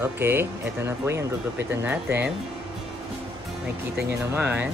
Okay, ito na po yung gugupitan natin. Makikita nyo naman.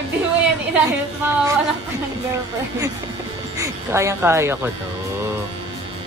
Pag di mo yan inayos, mawawala ka ng girlfriend. Kayang-kaya ko to.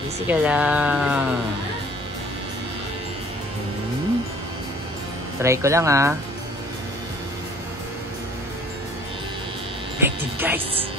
Easy ka lang. Hmm. Try ko lang ah. Effective guys!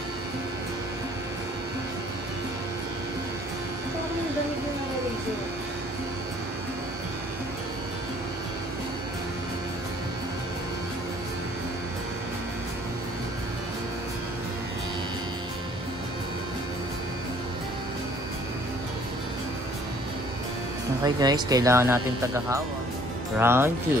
Okay guys, kailangan natin tagahawa. Round 2.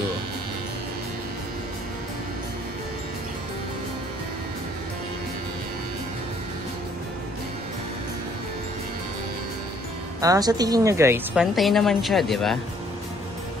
Ah, sa tingin nyo guys, pantay naman siya, di ba?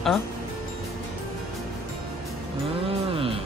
Ah? Hmm.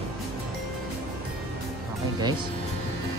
Okay guys.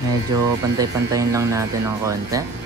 Medyo pantay-pantayin lang natin ng konti.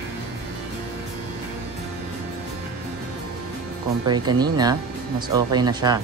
Compare kanina, mas okay na siya.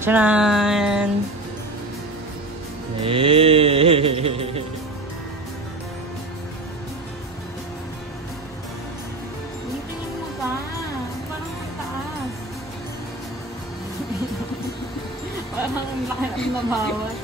Charan! Hey! Tingin mo pa. Parang ang taas. Parang ang laki ng nabawat.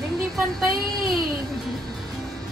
Hindi pantay.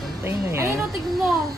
Pantay na yan. Ayun o, tignan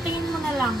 tingin mo na lang.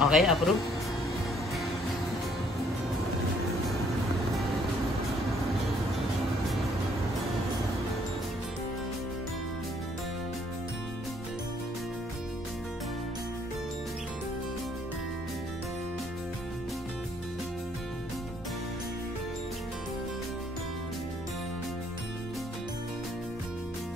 Okay, approve?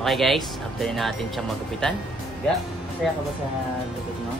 Okay guys, after natin siyang magupitan. Ga, masaya ka ba sa lupit mo?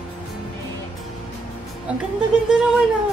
Ang ganda-ganda naman ah!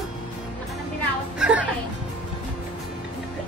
Baka nang binawas mo eh.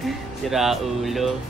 Si Raulo.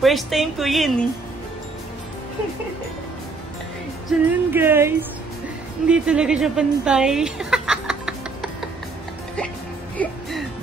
First time ko yun eh. Diyan guys. Hindi talaga siya pantay.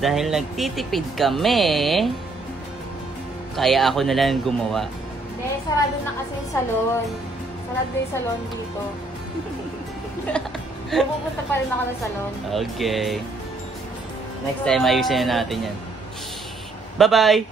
Dahil nagtitipid kami, kaya ako na lang gumawa. Eh, sarado na kasi yung salon. Sarado yung salon dito. Pupunta pa rin ako ng salon. Okay. Next time, ayusin na natin yan. Bye-bye!